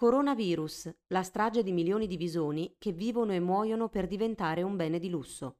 Coronavirus, la strage di milioni di visoni che vivono e muoiono per diventare un bene di lusso.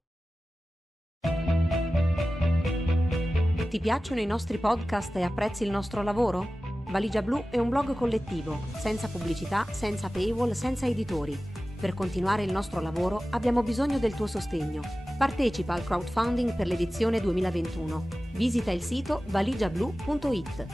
Ti piacciono i nostri podcast e apprezzi il nostro lavoro? Valigia Blu è un blog collettivo, senza pubblicità, senza paywall, senza editori. Per continuare il nostro lavoro abbiamo bisogno del tuo sostegno. Partecipa al crowdfunding per l'edizione 2021. Visita il sito valigiablu.it.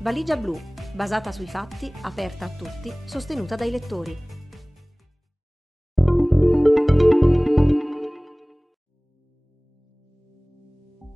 Valigia Blu, basata sui fatti, aperta a tutti, sostenuta dai lettori.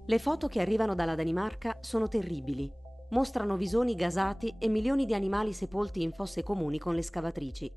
Le foto che arrivano dalla Danimarca sono terribili mostrano visoni gasati e milioni di animali sepolti in fosse comuni con le scavatrici.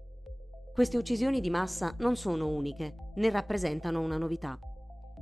Queste uccisioni di massa non sono uniche, né rappresentano una novità.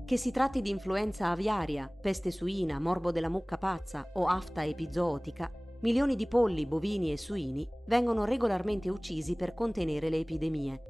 Che si tratti di influenza aviaria, peste suina, morbo della mucca pazza o afta epizootica, milioni di polli, bovini e suini vengono regolarmente uccisi per contenere le epidemie.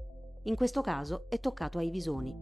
In questo caso è toccato ai visoni.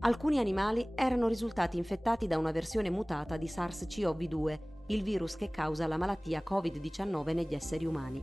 Alcuni animali erano risultati infettati da una versione mutata di SARS-CoV-2 il virus che causa la malattia Covid-19 negli esseri umani.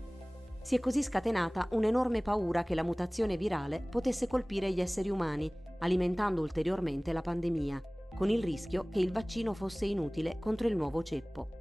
Si è così scatenata un'enorme paura che la mutazione virale potesse colpire gli esseri umani, alimentando ulteriormente la pandemia, con il rischio che il vaccino fosse inutile contro il nuovo ceppo.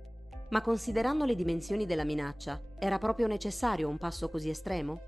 Ma considerando le dimensioni della minaccia, era proprio necessario un passo così estremo?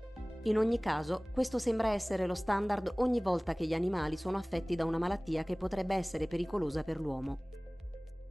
In ogni caso, questo sembra essere lo standard ogni volta che gli animali sono affetti da una malattia che potrebbe essere pericolosa per l'uomo.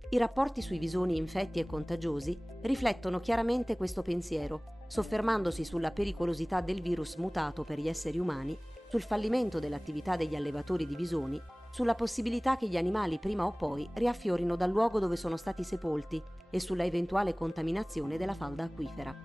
I rapporti sui visoni infetti e contagiosi riflettono chiaramente questo pensiero, soffermandosi sulla pericolosità del virus mutato per gli esseri umani, sul fallimento dell'attività degli allevatori di visoni, sulla possibilità che gli animali prima o poi riaffiorino dal luogo dove sono stati sepolti e sulla eventuale contaminazione della falda acquifera.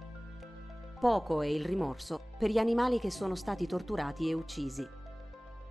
Poco è il rimorso per gli animali che sono stati torturati e uccisi.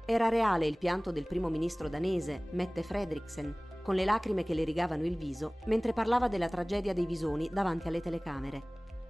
Era reale il pianto del primo ministro danese, Mette Fredriksen, con le lacrime che le rigavano il viso, mentre parlava della tragedia dei visoni davanti alle telecamere.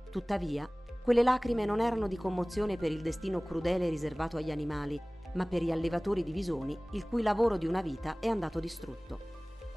Tuttavia, quelle lacrime non erano di commozione per il destino crudele riservato agli animali, ma per gli allevatori di visoni, il cui lavoro di una vita è andato distrutto.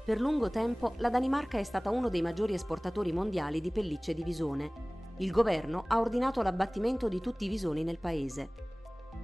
Per lungo tempo la Danimarca è stata uno dei maggiori esportatori mondiali di pellicce di visone. Il governo ha ordinato l'abbattimento di tutti i visoni nel paese.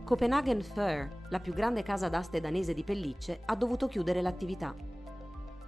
Copenhagen Fur, la più grande casa d'aste danese di pellicce, ha dovuto chiudere l'attività.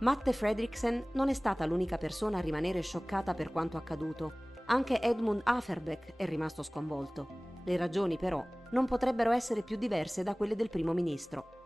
Matte Fredriksen non è stata l'unica persona a rimanere scioccata per quanto accaduto. Anche Edmund Aferbeck è rimasto sconvolto. Le ragioni, però, non potrebbero essere più diverse da quelle del primo ministro.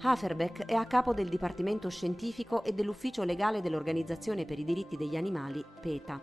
Haferbeck è a capo del Dipartimento Scientifico e dell'Ufficio Legale dell'Organizzazione per i diritti degli animali, PETA.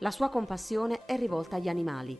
La sua compassione è rivolta agli animali.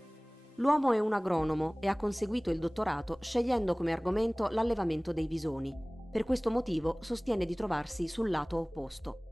L'uomo è un agronomo e ha conseguito il dottorato scegliendo come argomento l'allevamento dei visoni. Per questo motivo sostiene di trovarsi sul lato opposto.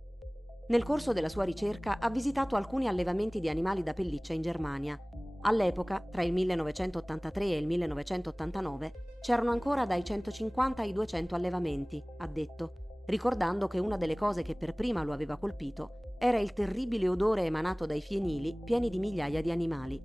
Nel corso della sua ricerca ha visitato alcuni allevamenti di animali da pelliccia in Germania. All'epoca, tra il 1983 e il 1989, c'erano ancora dai 150 ai 200 allevamenti, ha detto, ricordando che una delle cose che per prima lo aveva colpito era il terribile odore emanato dai fienili pieni di migliaia di animali.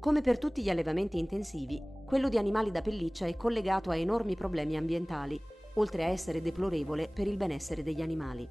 Come per tutti gli allevamenti intensivi, quello di animali da pelliccia è collegato a enormi problemi ambientali oltre a essere deplorevole per il benessere degli animali.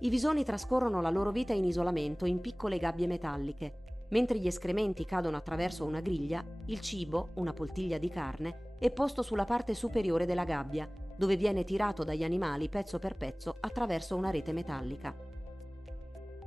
I visoni trascorrono la loro vita in isolamento in piccole gabbie metalliche. Mentre gli escrementi cadono attraverso una griglia, il cibo, una poltiglia di carne, è posto sulla parte superiore della gabbia, dove viene tirato dagli animali pezzo per pezzo attraverso una rete metallica.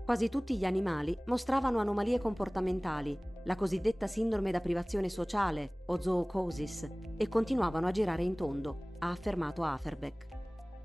Quasi tutti gli animali mostravano anomalie comportamentali, la cosiddetta sindrome da privazione sociale o zoocosis, e continuavano a girare in tondo, ha affermato Aferbeck.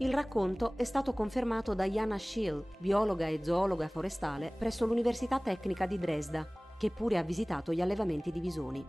Il racconto è stato confermato da Jana Schill, biologa e zoologa forestale presso l'Università Tecnica di Dresda, che pure ha visitato gli allevamenti di visoni.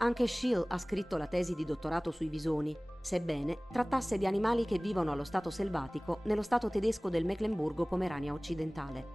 Anche Schill ha scritto la tesi di dottorato sui visoni, sebbene trattasse di animali che vivono allo stato selvatico nello stato tedesco del Mecklenburgo-Pomerania occidentale.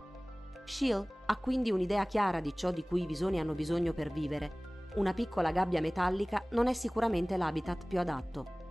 Schill ha quindi un'idea chiara di ciò di cui i visoni hanno bisogno per vivere. Una piccola gabbia metallica non è sicuramente l'habitat più adatto.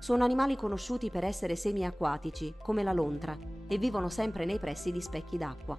Sono animali conosciuti per essere semiacquatici, come la lontra, e vivono sempre nei pressi di specchi d'acqua.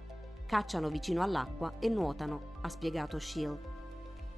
Cacciano vicino all'acqua e nuotano, ha spiegato Schill.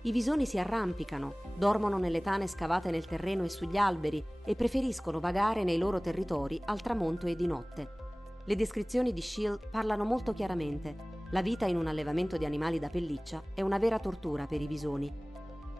I visoni si arrampicano, dormono nelle tane scavate nel terreno e sugli alberi e preferiscono vagare nei loro territori al tramonto e di notte. Le descrizioni di Schill parlano molto chiaramente. La vita in un allevamento di animali da pelliccia è una vera tortura per i visoni.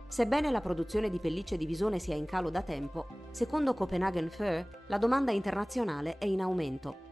Sebbene la produzione di pellicce di visone sia in calo da tempo, secondo Copenhagen Fur la domanda internazionale è in aumento.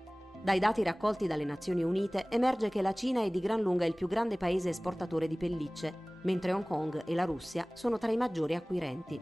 Dai dati raccolti dalle Nazioni Unite emerge che la Cina è di gran lunga il più grande paese esportatore di pellicce, mentre Hong Kong e la Russia sono tra i maggiori acquirenti.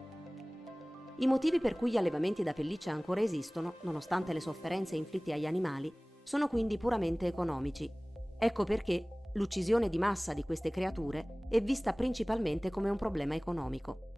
I motivi per cui gli allevamenti da pellicce ancora esistono, nonostante le sofferenze inflitte agli animali, sono quindi puramente economici. Ecco perché L'uccisione di massa di queste creature è vista principalmente come un problema economico.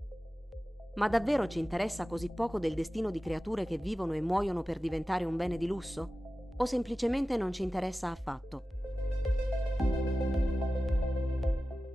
Ma davvero ci interessa così poco del destino di creature che vivono e muoiono per diventare un bene di lusso? O semplicemente non ci interessa affatto?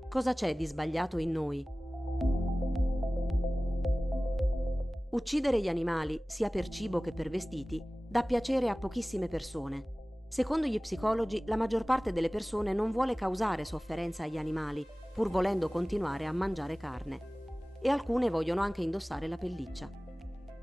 Cosa c'è di sbagliato in noi? Uccidere gli animali, sia per cibo che per vestiti, dà piacere a pochissime persone Secondo gli psicologi, la maggior parte delle persone non vuole causare sofferenza agli animali, pur volendo continuare a mangiare carne. E alcune vogliono anche indossare la pelliccia.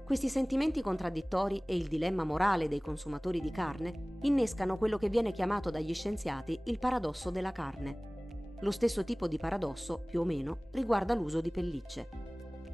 Questi sentimenti contraddittori e il dilemma morale dei consumatori di carne innescano quello che viene chiamato dagli scienziati il paradosso della carne. Lo stesso tipo di paradosso, più o meno, riguarda l'uso di pellicce.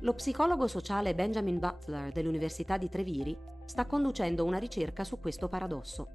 Lo psicologo sociale Benjamin Butler dell'Università di Treviri sta conducendo una ricerca su questo paradosso.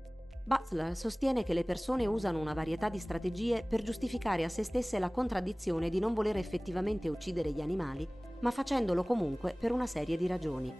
Butler sostiene che le persone usano una varietà di strategie per giustificare a se stesse la contraddizione di non voler effettivamente uccidere gli animali, ma facendolo comunque per una serie di ragioni.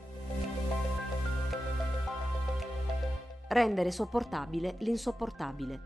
Rendere sopportabile l'insopportabile.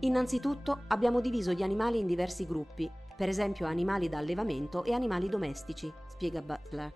Innanzitutto abbiamo diviso gli animali in diversi gruppi, per esempio animali da allevamento e animali domestici, spiega Butler.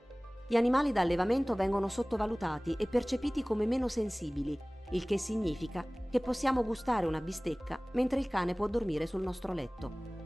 Gli animali da allevamento vengono sottovalutati e percepiti come meno sensibili, il che significa che possiamo gustare una bistecca mentre il cane può dormire sul nostro letto.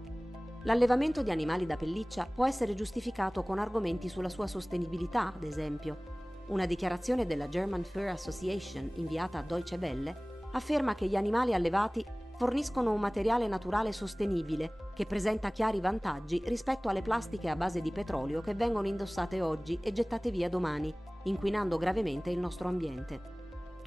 L'allevamento di animali da pelliccia può essere giustificato con argomenti sulla sua sostenibilità, ad esempio. Una dichiarazione della German Fur Association inviata a Deutsche Welle afferma che gli animali allevati forniscono un materiale naturale sostenibile che presenta chiari vantaggi rispetto alle plastiche a base di petrolio che vengono indossate oggi e gettate via domani, inquinando gravemente il nostro ambiente.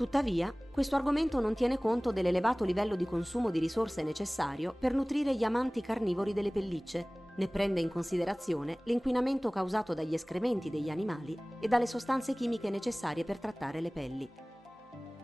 Tuttavia, questo argomento non tiene conto dell'elevato livello di consumo di risorse necessario per nutrire gli amanti carnivori delle pellicce, né prende in considerazione l'inquinamento causato dagli escrementi degli animali e dalle sostanze chimiche necessarie per trattare le pelli.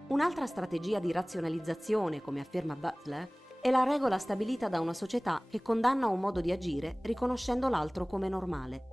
Un'altra strategia di razionalizzazione, come afferma Butler, è la regola stabilita da una società che condanna un modo di agire riconoscendo l'altro come normale.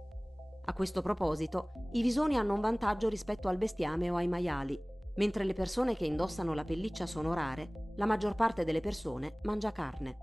A questo proposito, i visoni hanno un vantaggio rispetto al bestiame o ai maiali. Mentre le persone che indossano la pelliccia sono rare, la maggior parte delle persone mangia carne.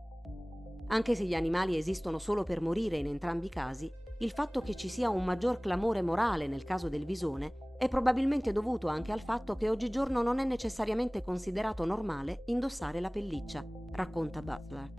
Anche se gli animali esistono solo per morire in entrambi i casi, il fatto che ci sia un maggior clamore morale nel caso del visone è probabilmente dovuto anche al fatto che oggigiorno non è necessariamente considerato normale indossare la pelliccia, racconta Butler.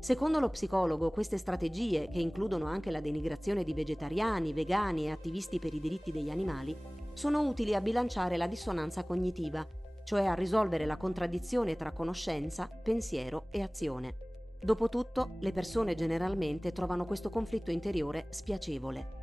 Secondo lo psicologo, queste strategie, che includono anche la denigrazione di vegetariani, vegani e attivisti per i diritti degli animali, sono utili a bilanciare la dissonanza cognitiva, cioè a risolvere la contraddizione tra conoscenza, pensiero e azione. Dopotutto, le persone generalmente trovano questo conflitto interiore spiacevole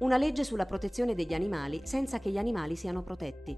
una legge sulla protezione degli animali senza che gli animali siano protetti.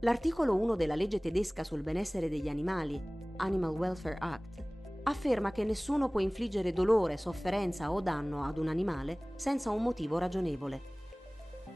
L'articolo 1 della legge tedesca sul benessere degli animali, Animal Welfare Act, afferma che nessuno può infliggere dolore, sofferenza o danno ad un animale senza un motivo ragionevole.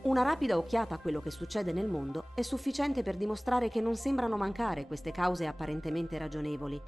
Una rapida occhiata a quello che succede nel mondo è sufficiente per dimostrare che non sembrano mancare queste cause apparentemente ragionevoli.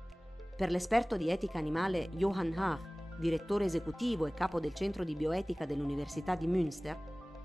Per l'esperto di etica animale Johann Haag, direttore esecutivo e capo del centro di bioetica dell'Università di Münster,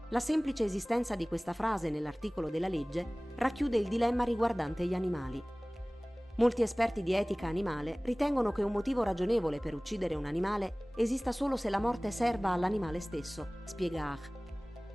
la semplice esistenza di questa frase nell'articolo della legge racchiude il dilemma riguardante gli animali. Molti esperti di etica animale ritengono che un motivo ragionevole per uccidere un animale esista solo se la morte serva all'animale stesso, spiega Ach.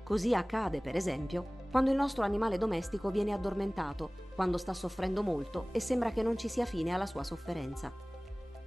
Così accade, per esempio, quando il nostro animale domestico viene addormentato, quando sta soffrendo molto e sembra che non ci sia fine alla sua sofferenza.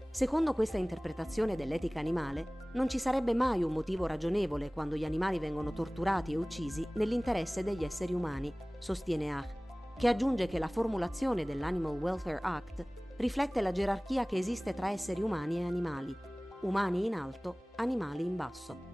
Secondo questa interpretazione dell'etica animale, non ci sarebbe mai un motivo ragionevole quando gli animali vengono torturati e uccisi nell'interesse degli esseri umani, sostiene Ach, che aggiunge che la formulazione dell'Animal Welfare Act riflette la gerarchia che esiste tra esseri umani e animali, umani in alto, animali in basso.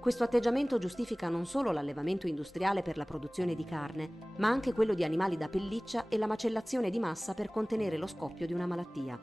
Questo atteggiamento giustifica non solo l'allevamento industriale per la produzione di carne, ma anche quello di animali da pelliccia e la macellazione di massa per contenere lo scoppio di una malattia.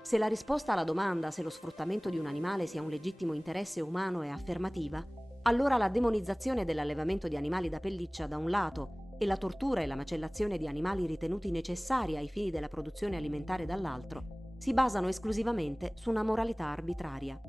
Se la risposta alla domanda se lo sfruttamento di un animale sia un legittimo interesse umano è affermativa, allora la demonizzazione dell'allevamento di animali da pelliccia da un lato e la tortura e la macellazione di animali ritenuti necessari ai fini della produzione alimentare dall'altro si basano esclusivamente su una moralità arbitraria.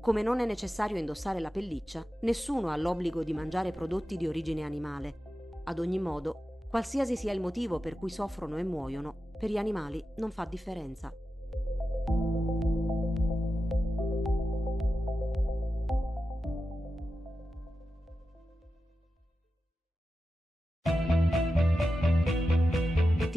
Come non è necessario indossare la pelliccia, nessuno ha l'obbligo di mangiare prodotti di origine animale. Ad ogni modo, qualsiasi sia il motivo per cui soffrono e muoiono, per gli animali non fa differenza.